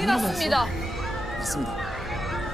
불이 났습니다. 맞습니다.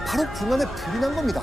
바로 궁안에 불이 난 겁니다.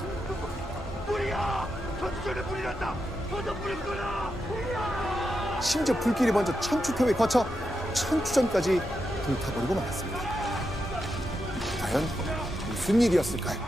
불이야! 천주전에 불이 났다! 어서 불을 꺼라! 심지어 불길이 먼저 천추태후에 거쳐 천추전까지 불타버리고 말았습니다. 과연 무슨 일이었을까요?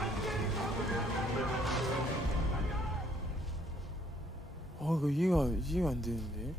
아 이거 이해가 이해가 안 되는데.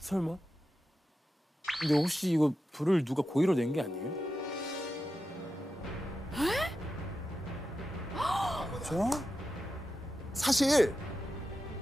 설마? 근데 혹시 이거 불을 누가 고의로 낸 게 아니에요? 그렇죠? 사실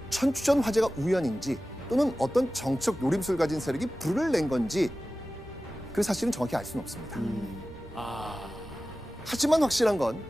천추전 화재가 우연인지 또는 어떤 정책 노림수를 가진 세력이 불을 낸 건지 그 사실은 정확히 알 수는 없습니다. 아 하지만 확실한 건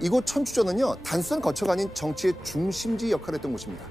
이곳 천추전은요 단순한 거처가 아닌 정치의 중심지 역할을 했던 곳입니다.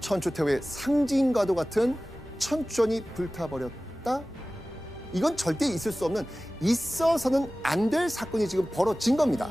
천추태후의 상징과도 같은 천추전이 불타버렸다? 이건 절대 있을 수 없는 있어서는 안 될 사건이 지금 벌어진 겁니다.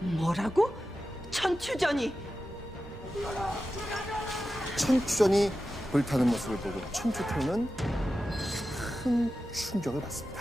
뭐라고? 천추전이 천추전이 불타는 모습을 보고 천추태후는 큰 충격을 받습니다.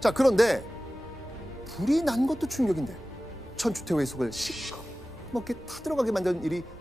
자 그런데 불이 난 것도 충격인데 천추태후의 속을 시커멓게 타들어가게 만드는 일이 또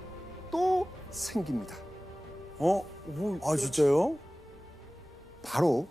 생깁니다. 어? 오, 아 진짜요? 바로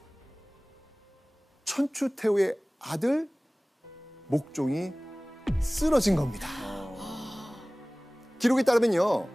천추태후의 아들 목종이 쓰러진 겁니다. 기록에 따르면요,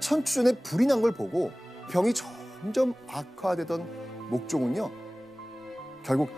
천추전에 불이 난 걸 보고 병이 점점 악화되던 목종은요, 결국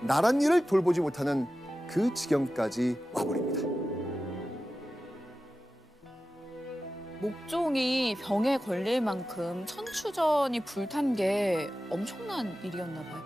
나란 일을 돌보지 못하는 그 지경까지 와버립니다. 목종이 병에 걸릴 만큼 천추전이 불탄 게 엄청난 일이었나 봐요.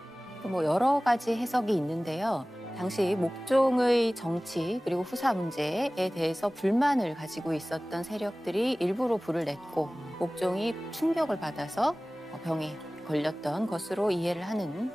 뭐 여러 가지 해석이 있는데요. 당시 목종의 정치 그리고 후사 문제에 대해서 불만을 가지고 있었던 세력들이 일부러 불을 냈고 목종이 충격을 받아서 병에 걸렸던 것으로 이해를 하는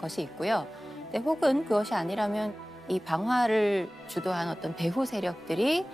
것이 있고요. 근데 혹은 그것이 아니라면 이 방화를 주도한 어떤 배후 세력들이 어,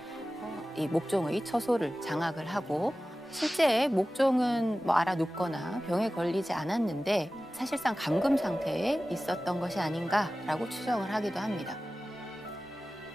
이 목종의 처소를 장악을 하고 실제 목종은 뭐 알아눕거나 병에 걸리지 않았는데 사실상 감금 상태에 있었던 것이 아닌가라고 추정을 하기도 합니다.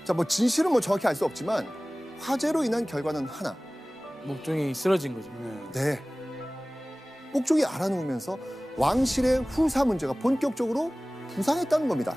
자, 뭐 진실은 뭐 정확히 알 수 없지만 화재로 인한 결과는 하나. 목종이 쓰러진 거죠. 네. 목종이 알아누우면서 왕실의 후사 문제가 본격적으로 부상했다는 겁니다.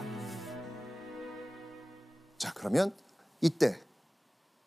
자, 그러면 이때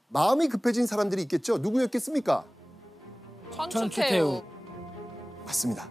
마음이 급해진 사람들이 있겠죠? 누구였겠습니까? 천추태우. 맞습니다.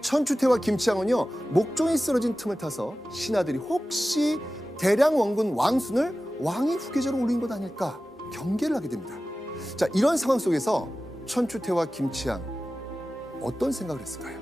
천추태와 김치양은요 목종이 쓰러진 틈을 타서 신하들이 혹시 대량 원군 왕순을 왕의 후계자로 올린 것 아닐까 경계를 하게 됩니다. 자 이런 상황 속에서 천추태와 김치양 어떤 생각을 했을까요?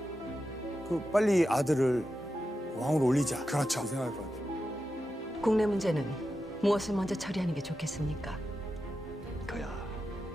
그 빨리 아들을 왕으로 올리자. 그렇죠. 그 생각할 것 같아요. 국내 문제는 무엇을 먼저 처리하는 게 좋겠습니까?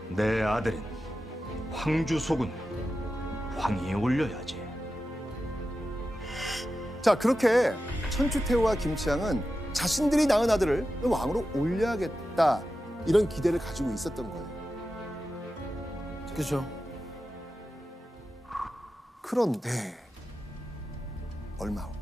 내 아들인 황주 소군 황위에 올려야지. 자 그렇게 천추태우와 김치양은 자신들이 낳은 아들을 왕으로 올려야겠다 이런 기대를 가지고 있었던 거예요. 그렇죠. 그런데 얼마 후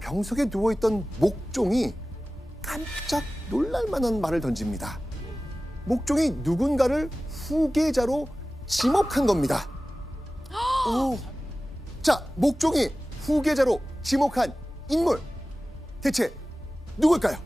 병석에 누워있던 목종이 깜짝 놀랄 만한 말을 던집니다. 목종이 누군가를 후계자로 지목한 겁니다. 오. 자, 목종이 후계자로 지목한 인물 대체 누굴까요?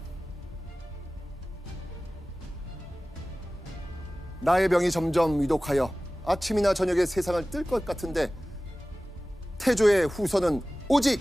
나의 병이 점점 위독하여 아침이나 저녁에 세상을 뜰 것 같은데 태조의 후손은 오직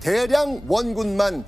대량 원군만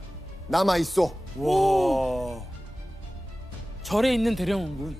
남아 있어. 와 절에 있는 대령원군.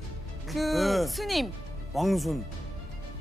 그 네. 스님 왕순.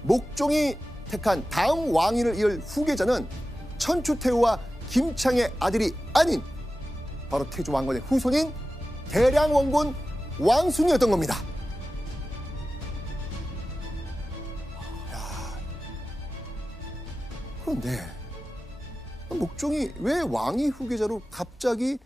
목종이 택한 다음 왕위를 이을 후계자는 천추태후와 김창의 아들이 아닌 바로 태조 왕건의 후손인 대량 원군 왕순이었던 겁니다. 야, 그런데 목종이 왜 왕위 후계자로 갑자기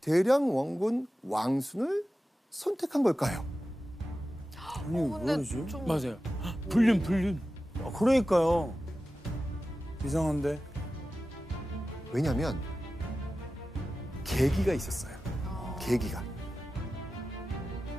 대량 원군 왕순을 선택한 걸까요? 아니 왜 근데 그러지? 좀 맞아요. 불륜 불륜. 아, 그러니까요. 이상한데. 왜냐하면 계기가 있었어요. 아. 계기가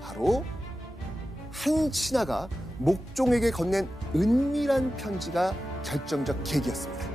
바로 한 신하가 목종에게 건넨 은밀한 편지가 결정적 계기였습니다.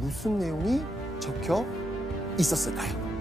무슨 내용이 적혀 있었을까요?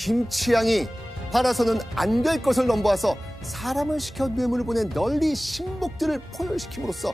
김치양이 팔아서는 안 될 것을 넘보아서 사람을 시켜 뇌물을 보내 널리 신복들을 포열시킴으로써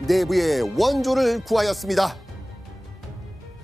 내부의 원조를 구하였습니다.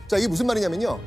자, 이게 무슨 말이냐면요.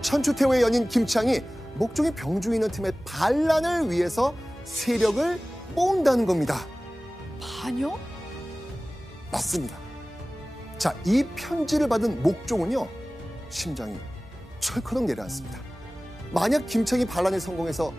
천추태후의 연인 김창이 목종이 병중에 있는 틈에 반란을 위해서 세력을 모은다는 겁니다. 반영? 맞습니다. 자, 이 편지를 받은 목종은요, 심장이 철커덕 내려앉습니다. 만약 김창이 반란에 성공해서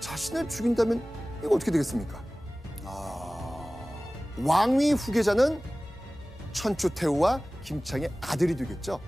자신을 죽인다면 이거 어떻게 되겠습니까? 아. 왕위 후계자는 천추태후와 김창의 아들이 되겠죠.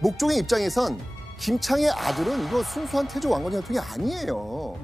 목종의 입장에선 김창의 아들은 이거 순수한 태조 왕건 혈통이 아니에요.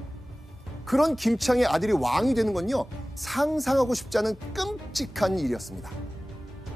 그런 김창의 아들이 왕이 되는 건요 상상하고 싶지 않은 끔찍한 일이었습니다.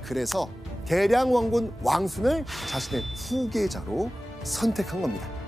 그래서 대량 왕군 왕순을 자신의 후계자로 선택한 겁니다.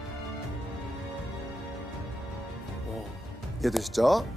이해되시죠?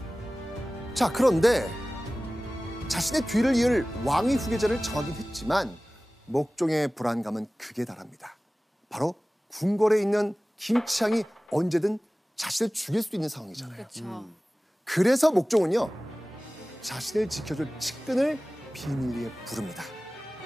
자 그런데 자신의 뒤를 이을 왕위 후계자를 정하긴 했지만 목종의 불안감은 극에 달합니다. 바로 궁궐에 있는 김치향이 언제든 자신을 죽일 수 있는 상황이잖아요. 그렇죠. 그래서 목종은요 자신을 지켜줄 측근을 비밀리에 부릅니다.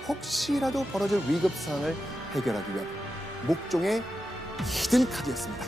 혹시라도 벌어질 위급 상황을 해결하기 위한 목종의 히든 카드였습니다.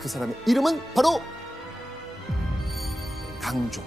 그 사람의 이름은 바로 강조.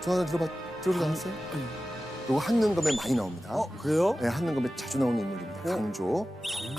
전화 들어봐 들어보지 않았어요? 아니. 이거 한능검에 많이 나옵니다. 어 그래요? 네, 한능검에 자주 나오는 인물입니다. 강조.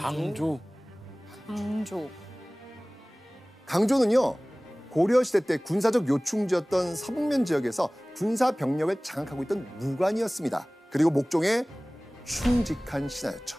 강조. 강조. 강조는요 고려 시대 때 군사적 요충지였던 서북면 지역에서 군사 병력을 장악하고 있던 무관이었습니다. 그리고 목종의 충직한 신하였죠.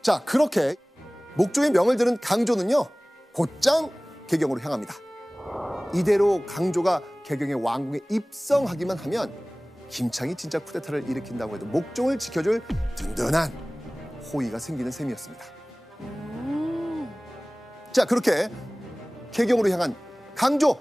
자 그렇게 목종의 명을 들은 강조는요 곧장 개경으로 향합니다. 이대로 강조가 개경의 왕궁에 입성하기만 하면 김창이 진짜 쿠데타를 일으킨다고 해도 목종을 지켜줄 든든한 호의가 생기는 셈이었습니다. 음. 자 그렇게 개경으로 향한 강조.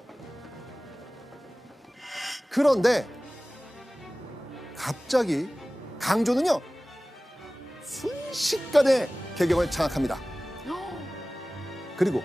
그런데 갑자기 강조는요 순식간에 개경을 장악합니다. 그리고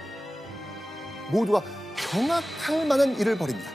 모두가 경악할 만한 일을 벌입니다.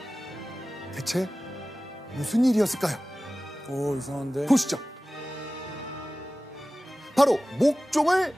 대체 무슨 일이었을까요? 오 이상한데. 보시죠. 바로 목종을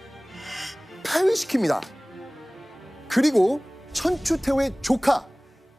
파위시킵니다. 그리고 천추태후의 조카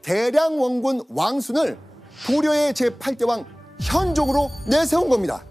대량원군 왕순을 도려의 제8대 왕 현종으로 내세운 겁니다.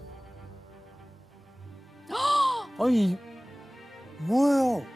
아니 뭐예요?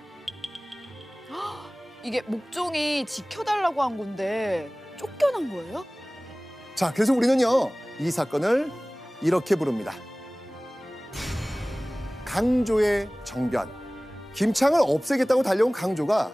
이게 목종이 지켜달라고 한 건데 쫓겨난 거예요? 자, 그래서 우리는요, 이 사건을 이렇게 부릅니다. 강조의 정변. 김창을 없애겠다고 달려온 강조가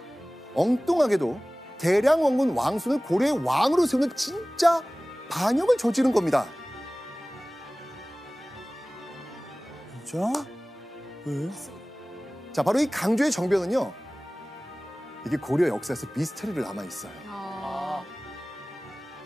엉뚱하게도 대량 원군 왕순을 고려의 왕으로 세우는 진짜 반역을 저지른 겁니다. 진짜? 왜? 자, 바로 이 강조의 정변은요, 이게 고려 역사에서 미스터리로 남아 있어요. 아.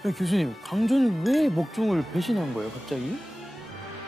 아니, 교수님 강조는 왜 목종을 배신한 거예요 갑자기?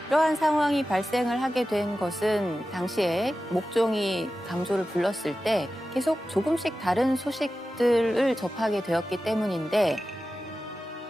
이러한 상황이 발생을 하게 된 것은 당시에 목종이 강조를 불렀을 때 계속 조금씩 다른 소식들을 접하게 되었기 때문인데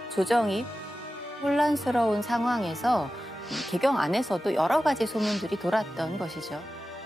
조정이 혼란스러운 상황에서 개경 안에서도 여러 가지 소문들이 돌았던 것이죠.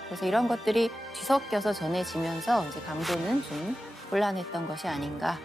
그래서 이런 것들이 뒤섞여서 전해지면서 이제 강조는 좀 곤란했던 것이 아닌가.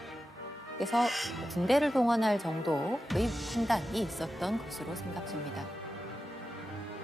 그래서 군대를 동원할 정도의 판단이 있었던 것으로 생각됩니다.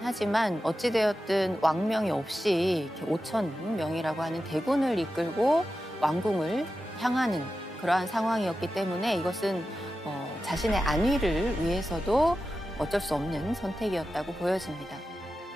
하지만 어찌되었든 왕명이 없이 5천 명이라고 하는 대군을 이끌고 왕궁을 향하는 그러한 상황이었기 때문에 이것은 어, 자신의 안위를 위해서도 어쩔 수 없는 선택이었다고 보여집니다.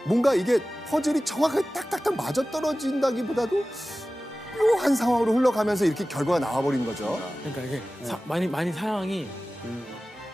뭔가 이게 퍼즐이 정확하게 딱딱딱 맞아 떨어진다기보다도 묘한 상황으로 흘러가면서 이렇게 결과가 나와버린 거죠. 그러니까 이게 사- 많이 많이 상황이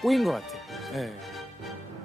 꼬인 것 같아. 예.